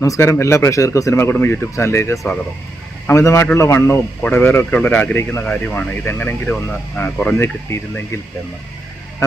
നമസ്കാരം. എല്ലാ പ്രേക്ഷകർക്കും സിനിമ കുടുംബം യൂട്യൂബ് ചാനലിലേക്ക് സ്വാഗതം. അമിതമായിട്ടുള്ള വണ്ണവും കുടവേറും ഒക്കെ ഉള്ളവർ ആഗ്രഹിക്കുന്ന കാര്യമാണ് ഇതെങ്ങനെങ്കിലും ഒന്ന് കുറഞ്ഞു കിട്ടിയിരുന്നെങ്കിൽ എന്ന്.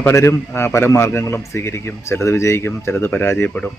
പലരും പല മാർഗങ്ങളും സ്വീകരിക്കും ചിലത് വിജയിക്കും ചിലത് പരാജയപ്പെടും.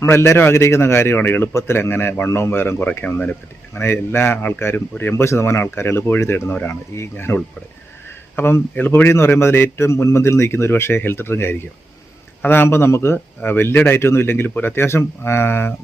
നമ്മളെല്ലാവരും ആഗ്രഹിക്കുന്ന കാര്യമാണ് എളുപ്പത്തിൽ എങ്ങനെ വണ്ണവും വേറും കുറയ്ക്കാമെന്നതിനെ പറ്റി. അങ്ങനെ എല്ലാ ആൾക്കാരും ഒരു എൺപത് ശതമാനം ആൾക്കാർ എളുപ്പവഴി തേടുന്നവരാണ് ഈ ഞാൻ ഉൾപ്പെടെ. അപ്പം എളുപ്പവഴി എന്ന് പറയുമ്പോൾ അതിൽ ഏറ്റവും മുൻപന്തിയിൽ നിൽക്കുന്ന ഒരു പക്ഷേ ഹെൽത്ത് ഡ്രിങ്ക് ആയിരിക്കും. അതാകുമ്പോൾ നമുക്ക് വലിയ ഡയറ്റ് ഒന്നും ഇല്ലെങ്കിൽ പോലും അത്യാവശ്യം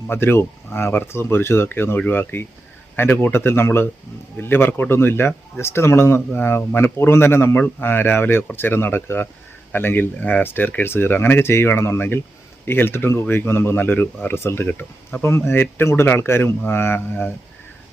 മധുരവും വറുത്തതും പൊരിച്ചതും ഒക്കെ ഒന്ന് ഒഴിവാക്കി അതിന്റെ കൂട്ടത്തിൽ നമ്മൾ വലിയ വർക്കൗട്ടൊന്നും ഇല്ല. ജസ്റ്റ് നമ്മൾ മനഃപൂർവം തന്നെ നമ്മൾ രാവിലെ കുറച്ച് നേരം നടക്കുക അല്ലെങ്കിൽ സ്റ്റെയർ കേഴ്സ് കയറുക അങ്ങനെയൊക്കെ ചെയ്യുകയാണെന്നുണ്ടെങ്കിൽ ഈ ഹെൽത്ത് ഡ്രിങ്ക് ഉപയോഗിക്കുമ്പോൾ നമുക്ക് നല്ലൊരു റിസൾട്ട് കിട്ടും. അപ്പം ഏറ്റവും കൂടുതൽ ആൾക്കാരും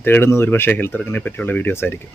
തേടുന്നത് ഒരുപക്ഷെ ഹെൽത്ത് ഡ്രിങ്കിനെ പറ്റിയുള്ള വീഡിയോസ് ആയിരിക്കും.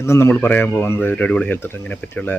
ഇന്നും നമ്മൾ പറയാൻ പോകുന്നത് ഒരു അടിപൊളി ഹെൽത്ത് ഡ്രിങ്കിനെ പറ്റിയുള്ള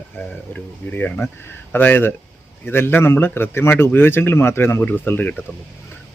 ഒരു വീഡിയോ ആണ്. അതായത് ഇതെല്ലാം നമ്മൾ കൃത്യമായിട്ട് ഉപയോഗിച്ചെങ്കിൽ മാത്രമേ നമുക്കൊരു റിസൾട്ട് കിട്ടത്തുള്ളൂ.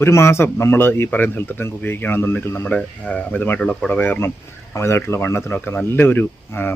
ഒരു മാസം നമ്മൾ ഈ പറയുന്ന ഹെൽത്ത് ടെങ്ക് ഉപയോഗിക്കുകയാണെന്നുണ്ടെങ്കിൽ നമ്മുടെ അമിതമായിട്ടുള്ള കുടവയറിനും അമിതമായിട്ടുള്ള വണ്ണത്തിനും ഒക്കെ നല്ലൊരു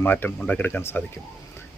മാറ്റം ഉണ്ടാക്കിയെടുക്കാൻ സാധിക്കും.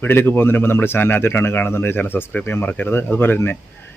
വീഡിയോയിലേക്ക് പോകുന്നതിന് മുമ്പ് നമ്മുടെ ചാനൽ ആദ്യമായിട്ടാണ് കാണുന്നുണ്ടെങ്കിൽ ചാനൽ സബ്സ്ക്രൈബ് ചെയ്യാൻ മറക്കരുത്. അതുപോലെ തന്നെ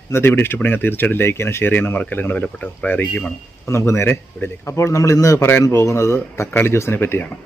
ഇന്നത്തെ വീഡിയോ ഇഷ്ടപ്പെടുമെങ്കിൽ തീർച്ചയായിട്ടും ലൈക്ക് ചെയ്യാനും ഷെയർ ചെയ്യാനും മറക്കല്ല നിങ്ങളുടെ വിലപ്പെട്ട അഭിപ്രായം അറിയിക്കുമാണ് അപ്പോൾ നമുക്ക് നേരെ വീഡിയോയിലേക്ക്. അപ്പോൾ നമ്മൾ ഇന്ന് പറയാൻ പോകുന്നത് തക്കാളി ജ്യൂസിനെ പറ്റിയാണ്.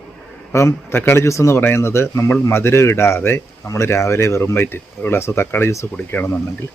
അപ്പം തക്കാളി ജ്യൂസ് എന്ന് പറയുന്നത് നമ്മൾ മധുരം ഇടാതെ നമ്മൾ രാവിലെ വെറും വയറ്റിൽ ഒരു ഗ്ലാസ് തക്കാളി ജ്യൂസ് കുടിക്കുകയാണെന്നുണ്ടെങ്കിൽ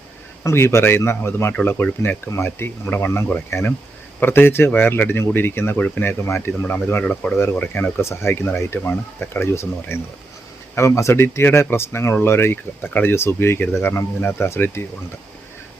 നമുക്ക് ഈ പറയുന്ന അമിതമായിട്ടുള്ള കൊഴുപ്പിനെയൊക്കെ മാറ്റി നമ്മുടെ വണ്ണം കുറയ്ക്കാനും പ്രത്യേകിച്ച് വയറിലടിഞ്ഞു കൂടിയിരിക്കുന്ന കൊഴുപ്പിനെയൊക്കെ മാറ്റി നമ്മുടെ അമിതമായിട്ടുള്ള കുടവേർ കുറയ്ക്കാനും ഒക്കെ സഹായിക്കുന്ന ഒരു ഐറ്റമാണ് തക്കാളി ജ്യൂസ് എന്ന് പറയുന്നത്. അപ്പം അസിഡിറ്റിയുടെ പ്രശ്നങ്ങളുള്ളവർ ഈ തക്കാളി ജ്യൂസ് ഉപയോഗിക്കരുത്. കാരണം ഇതിനകത്ത് അസിഡിറ്റി ഉണ്ട്.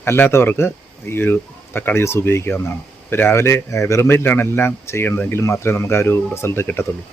അല്ലാത്തവർക്ക് ഈ ഒരു തക്കാളി ജ്യൂസ് ഉപയോഗിക്കാവുന്നതാണ്. രാവിലെ വെറുമ്പയിലാണ് എല്ലാം ചെയ്യേണ്ടതെങ്കിലും മാത്രമേ നമുക്ക് ആ ഒരു റിസൾട്ട് കിട്ടത്തുള്ളൂ.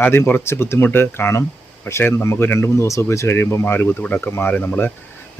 ആദ്യം കുറച്ച് ബുദ്ധിമുട്ട് കാണും. പക്ഷേ നമുക്ക് രണ്ട് മൂന്ന് ദിവസം ഉപയോഗിച്ച് കഴിയുമ്പം ആ ഒരു ബുദ്ധിമുട്ടൊക്കെ മാറി നമ്മൾ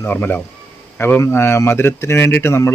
നോർമലാവും. അപ്പം മധുരത്തിന് വേണ്ടിയിട്ട് നമ്മൾ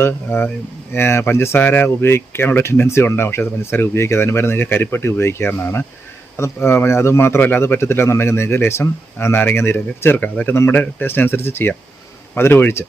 പഞ്ചസാര ഉപയോഗിക്കാനുള്ള ടെൻഡൻസി ഉണ്ടാകും പക്ഷേ പഞ്ചസാര ഉപയോഗിക്കാതെ അതിന് പകരം നിങ്ങൾക്ക് കരിപ്പട്ടി ഉപയോഗിക്കാമെന്നാണ് അത് അത് മാത്രമല്ല അത് പറ്റത്തില്ല എന്നുണ്ടെങ്കിൽ നിങ്ങൾക്ക് ലേശം നാരങ്ങ നീരൊക്കെ ചേർക്കാം. അതൊക്കെ നമ്മുടെ ടേസ്റ്റ് അനുസരിച്ച് ചെയ്യാം. മധുരം ഒഴിച്ച്.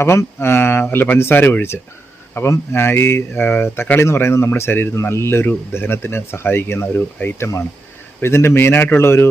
അപ്പം അല്ല പഞ്ചസാര ഒഴിച്ച്. അപ്പം ഈ തക്കാളി എന്ന് പറയുന്നത് നമ്മുടെ ശരീരത്തിൽ നല്ലൊരു ദഹനത്തിന് സഹായിക്കുന്ന ഒരു ഐറ്റമാണ്. അപ്പോൾ ഇതിന്റെ മെയിനായിട്ടുള്ള ഒരു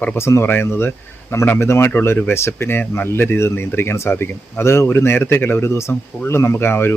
പർപ്പസ് എന്ന് പറയുന്നത് നമ്മുടെ അമിതമായിട്ടുള്ള ഒരു വിശപ്പിനെ നല്ല രീതിയിൽ നിയന്ത്രിക്കാൻ സാധിക്കും. അത് ഒരു നേരത്തേക്കല്ല ഒരു ദിവസം ഫുള്ള് നമുക്ക് ആ ഒരു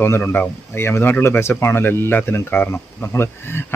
തോന്നലുണ്ടാവും. ഈ അമിതമായിട്ടുള്ള വിശപ്പാണല്ലോ എല്ലാത്തിനും കാരണം. നമ്മൾ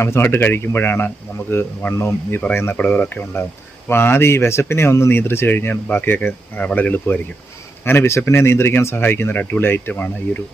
അമിതമായിട്ട് കഴിക്കുമ്പോഴാണ് നമുക്ക് വണ്ണവും ഈ പറയുന്ന കുടകളൊക്കെ ഉണ്ടാകും അപ്പോൾ ആദ്യം ഈ വിശപ്പിനെ ഒന്ന് നിയന്ത്രിച്ച് കഴിഞ്ഞാൽ ബാക്കിയൊക്കെ വളരെ എളുപ്പമായിരിക്കും. അങ്ങനെ വിശപ്പിനെ നിയന്ത്രിക്കാൻ സഹായിക്കുന്ന ഒരു അടിപൊളി ഐറ്റമാണ് ഈ ഒരു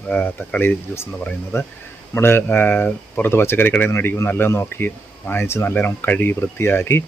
തക്കാളി ജ്യൂസ് എന്ന് പറയുന്നത്. നമ്മൾ പുറത്ത് പച്ചക്കറി കടയിൽ നിന്ന് മേടിക്കുമ്പോൾ നല്ലത് നോക്കി വാങ്ങിച്ച് നല്ലവണ്ണം കഴുകി വൃത്തിയാക്കി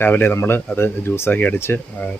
രാവിലെ നമ്മൾ അത് ജ്യൂസാക്കി അടിച്ച്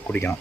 കുടിക്കണം.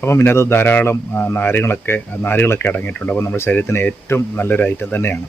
അപ്പം പിന്നെ അത് ധാരാളം നാരുകളൊക്കെ നാരുകളൊക്കെ അടങ്ങിയിട്ടുണ്ട്. അപ്പോൾ നമ്മുടെ ശരീരത്തിന് ഏറ്റവും നല്ലൊരു ഐറ്റം തന്നെയാണ്.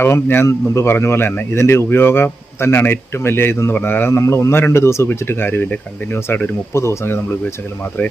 അപ്പം ഞാൻ മുമ്പ് പറഞ്ഞ പോലെ തന്നെ ഇതിന്റെ ഉപയോഗം തന്നെയാണ് ഏറ്റവും വലിയ ഇതെന്ന് പറഞ്ഞത്. കാരണം നമ്മൾ ഒന്നോ രണ്ടോ ദിവസം ഉപയോഗിച്ചിട്ട് കാര്യമില്ല. കണ്ടിന്യൂസ് ആയിട്ട് ഒരു മുപ്പത് ദിവസമെങ്കിലും നമ്മൾ ഉപയോഗിച്ചെങ്കിൽ മാത്രമേ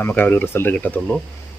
നമുക്ക് ആ ഒരു റിസൾട്ട് കിട്ടത്തുള്ളൂ.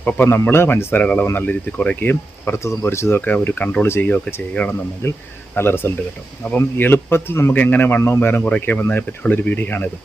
ഒപ്പം നമ്മൾ പഞ്ചസാരയുടെ അളവ് നല്ല രീതിയിൽ കുറയ്ക്കുകയും പുറത്തതും പൊരിച്ചതും ഒക്കെ ഒരു കൺട്രോൾ ചെയ്യുകയൊക്കെ ചെയ്യുകയാണെന്നുണ്ടെങ്കിൽ നല്ല റിസൾട്ട് കിട്ടും. അപ്പം എളുപ്പത്തിൽ നമുക്ക് എങ്ങനെ വണ്ണവും വേറും കുറയ്ക്കാം എന്നതിനെ പറ്റിയുള്ളൊരു വീഡിയോ ആണിത്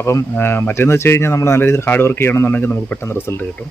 അപ്പം മറ്റേന്ന് വെച്ച് കഴിഞ്ഞാൽ നമ്മൾ നല്ല രീതിയിൽ ഹാർഡ് വർക്ക് ചെയ്യണമെന്നുണ്ടെങ്കിൽ നമുക്ക് പെട്ടെന്ന് റിസൾട്ട് കിട്ടും.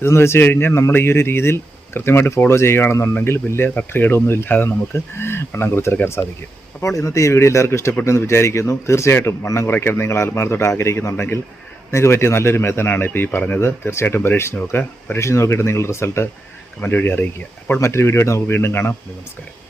ഇതെന്ന് വെച്ച് കഴിഞ്ഞാൽ നമ്മൾ ഈ ഒരു രീതിയിൽ കൃത്യമായിട്ട് ഫോളോ ചെയ്യുകയാണെന്നുണ്ടെങ്കിൽ വലിയ തട്ടുകേടൊന്നും ഇല്ലാതെ നമുക്ക് വണ്ണം കുറച്ചെടുക്കാൻ സാധിക്കും. അപ്പോൾ ഇന്നത്തെ ഈ വീഡിയോ എല്ലാവർക്കും ഇഷ്ടപ്പെട്ടു എന്ന് വിചാരിക്കുന്നു. തീർച്ചയായിട്ടും വണ്ണം കുറയ്ക്കാൻ നിങ്ങൾ ആത്മാർത്ഥമായിട്ട് ആഗ്രഹിക്കുന്നുണ്ടെങ്കിൽ നിങ്ങൾക്ക് പറ്റിയ നല്ലൊരു മെത്തനാണ് ഇപ്പോൾ ഈ പറഞ്ഞത്. തീർച്ചയായിട്ടും പരീക്ഷിച്ച് നോക്കുക. പരീക്ഷിച്ച് നോക്കിയിട്ട് നിങ്ങൾ റിസൾട്ട് കമന്റ് വഴി അറിയിക്കുക. അപ്പോൾ മറ്റൊരു വീഡിയോ നമുക്ക് വീണ്ടും കാണാം. നമസ്കാരം.